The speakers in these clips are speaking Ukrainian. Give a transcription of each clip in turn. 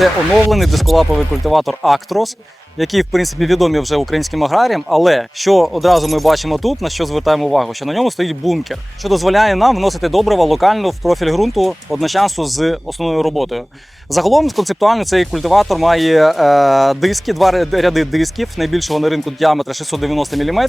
Це оновлений дисколаповий культиватор Actros, який, в принципі, відомий вже українським аграріям. Але що одразу ми бачимо тут, на що звертаємо увагу, що на ньому стоїть бункер, що дозволяє нам вносити добрива локально в профіль ґрунту одночасно з основною роботою. Загалом концептуально цей культиватор має е, диски, два ряди- дисків, найбільшого на ринку діаметра 690 мм.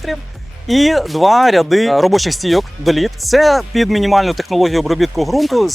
І два ряди е, робочих стійок доліт. Це під мінімальну технологію обробітку ґрунту. Е,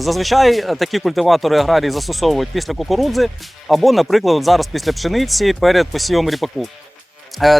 Зазвичай е, такі культиватори аграрії застосовують після кукурудзи або, наприклад, зараз після пшениці перед посівом ріпаку.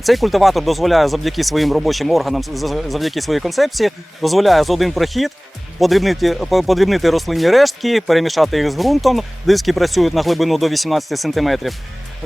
Цей культиватор дозволяє завдяки своїм робочим органам, завдяки своїй концепції, дозволяє за один прохід подрібнити, подрібнити рослинні рештки, перемішати їх з ґрунтом. Диски працюють на глибину до 18 см.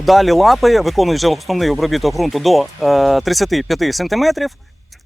Далі лапи виконують вже основний обробіток ґрунту до е, 35 см.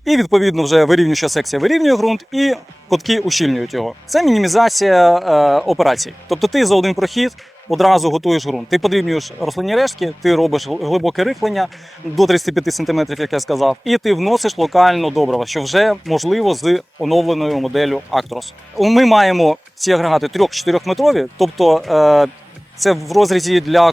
І відповідно вже вирівнююча секція вирівнює ґрунт, і котки ущільнюють його. Це мінімізація е, операцій. Тобто ти за один прохід одразу готуєш ґрунт. Ти подрібнюєш рослинні рештки, ти робиш глибоке рихлення до 35 см, як я сказав, і ти вносиш локально добрива, що вже можливо з оновленою моделлю Actros. Ми маємо ці агрегати 3-4 метрові, тобто е, це в розрізі для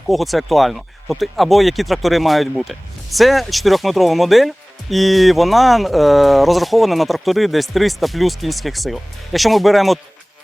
кого це актуально. Тобто, або які трактори мають бути. Це 4-метрова модель, і вона е, розрахована на трактори десь 300 плюс кінських сил. Якщо ми беремо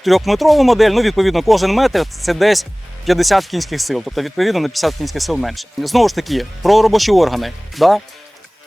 трьохметрову модель, ну відповідно кожен метр це десь 50 кінських сил, тобто відповідно на 50 кінських сил менше. Знову ж таки, про робочі органи. Да?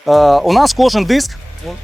Е, у нас кожен диск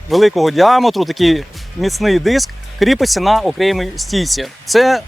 великого діаметру, такий міцний диск, кріпиться на окремій стійці. Це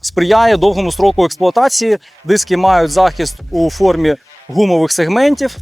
сприяє довгому строку експлуатації. Диски мають захист у формі гумових сегментів.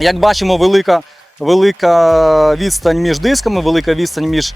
Як бачимо, велика, велика відстань між дисками, велика відстань між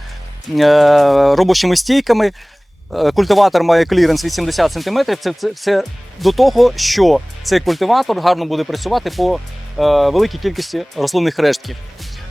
е, робочими стійками. Е, Культиватор має кліренс 80 см. Це, це, це до того, що цей культиватор гарно буде працювати по е, великій кількості рослинних рештків.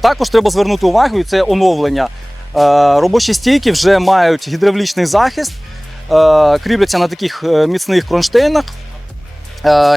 Також треба звернути увагу, і це оновлення. Е, робочі стійки вже мають гідравлічний захист, е, кріпляться на таких е, міцних кронштейнах.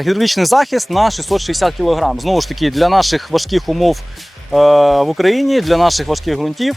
Гідравлічний захист на 660 кг. Знову ж таки, для наших важких умов в Україні, для наших важких ґрунтів,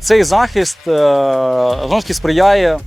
цей захист знову ж таки сприяє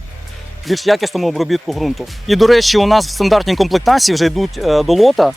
більш якісному обробітку ґрунту. І, до речі, у нас в стандартній комплектації вже йдуть до лота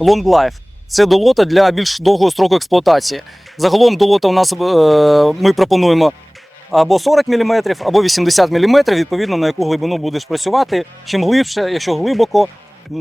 Long Life. Це до лота для більш довгого строку експлуатації. Загалом до лота у нас е, ми пропонуємо або 40 мм, або 80 мм, відповідно на яку глибину будеш працювати. Чим глибше, якщо глибоко,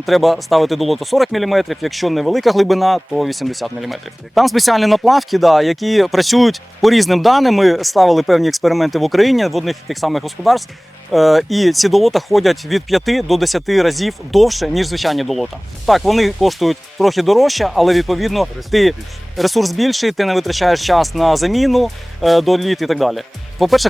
треба ставити до лоту 40 мм, якщо невелика глибина, то 80 мм. Там спеціальні наплавки, да, які працюють по різним даним. Ми ставили певні експерименти в Україні в одних тих самих господарств. Е, І ці долота ходять від 5 до 10 разів довше, ніж звичайні долота. Так, вони коштують трохи дорожче, але відповідно ти ресурс більший, ти не витрачаєш час на заміну е, до літ і так далі. По-перше,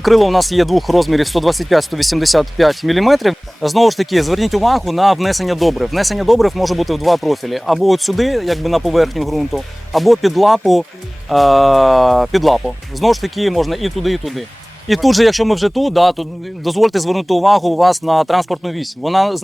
крило у нас є двох розмірів 125-185 мм. Знову ж таки, зверніть увагу на внесення добрив. Внесення добрив може бути в два профілі: або от сюди, якби на поверхню ґрунту, або під лапу, е, під лапу. Знову ж таки, можна і туди, і туди. І тут же, якщо ми вже тут, да, то дозвольте звернути увагу у вас на транспортну вісь. Вона е,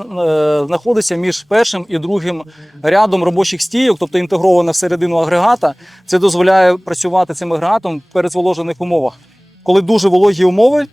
знаходиться між першим і другим рядом робочих стійок, тобто інтегрована всередину агрегата. Це дозволяє працювати цим агрегатом в перезволожених умовах. Коли дуже вологі умови,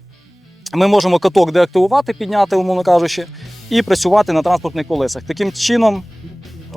ми можемо каток деактивувати, підняти, умовно кажучи, і працювати на транспортних колесах. Таким чином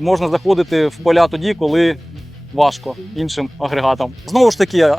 можна заходити в поля тоді, коли важко іншим агрегатам. Знову ж таки, е,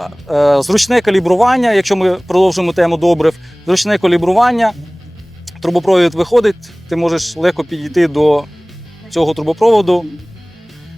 зручне калібрування, якщо ми продовжуємо тему добрив, зручне калібрування, трубопровід виходить, ти можеш легко підійти до цього трубопроводу,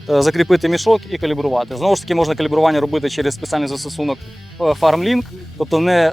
е, закріпити мішок і калібрувати. Знову ж таки, можна калібрування робити через спеціальний застосунок е, FarmLink, тобто не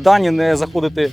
дані не заходити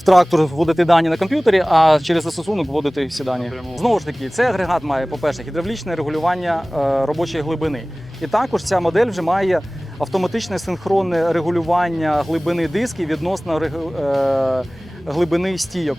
в трактор, вводити дані на комп'ютері, а через застосунок вводити всі дані. Знову ж таки, цей агрегат має, по-перше, гідравлічне регулювання е, робочої глибини. І також ця модель вже має автоматичне синхронне регулювання глибини дисків відносно е, глибини стійок,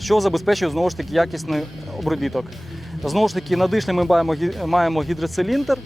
що забезпечує знову ж таки якісний обробіток. Знову ж таки, на дишлі ми маємо, гі- маємо гідроциліндр,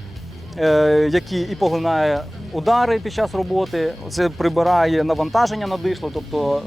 е, який і поглинає удари під час роботи. Це прибирає навантаження на дишло, тобто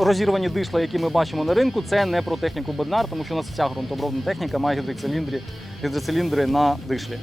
розірвані дишла, які ми бачимо на ринку, це не про техніку Беднар, тому що у нас вся ґрунтообробна техніка має гідроциліндри, гідроциліндри на дишлі.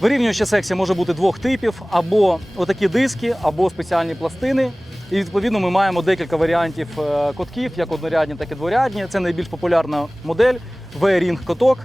Вирівнююча секція може бути двох типів: або отакі диски, або спеціальні пластини. І відповідно ми маємо декілька варіантів е, котків, як однорядні, так і дворядні. Це найбільш популярна модель V-Ring коток.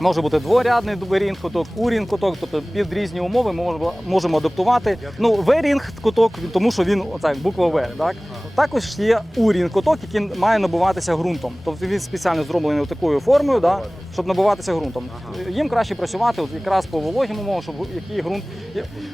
Може бути дворядний V-Ring коток, U-Ring коток, тобто під різні умови ми можемо, адаптувати. Ну, V-Ring коток, тому що він оця буква В. Так? Також є U-Ring коток, який має набуватися ґрунтом. Тобто він спеціально зроблений такою формою, да, щоб набуватися ґрунтом. Їм краще працювати от якраз по вологим умовам, щоб який ґрунт.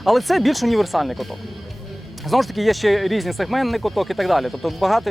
Але це більш універсальний коток. Знову ж таки, є ще різні сегментні куток і так далі. Тобто багато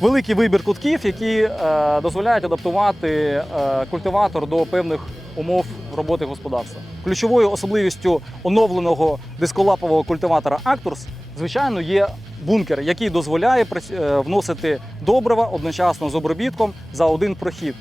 великий вибір кутків, які е, дозволяють адаптувати е, культиватор до певних умов роботи господарства. Ключовою особливістю оновленого дисколапового культиватора Actors, звичайно, є бункер, який дозволяє е, вносити добрива одночасно з обробітком за один прохід.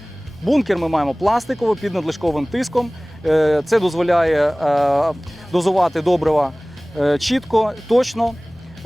Бункер ми маємо пластиковий під надлишковим тиском. Е, Це дозволяє е, дозувати добрива чітко, точно.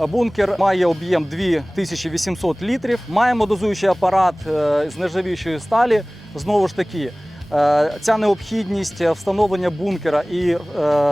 Бункер має об'єм 2800 літрів. Маємо дозуючий апарат е, з нержавіючої сталі. Знову ж таки, е, ця необхідність встановлення бункера і е,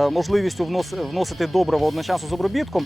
можливістю вносити добриво одночасно з обробітком.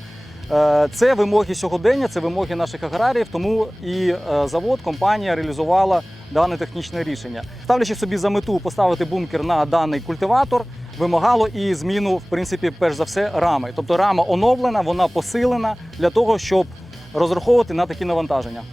Це вимоги сьогодення, це вимоги наших аграріїв, тому і завод, компанія реалізувала дане технічне рішення. Ставлячи собі за мету поставити бункер на даний культиватор, вимагало і зміну, в принципі, перш за все, рами. Тобто рама оновлена, вона посилена для того, щоб розраховувати на такі навантаження.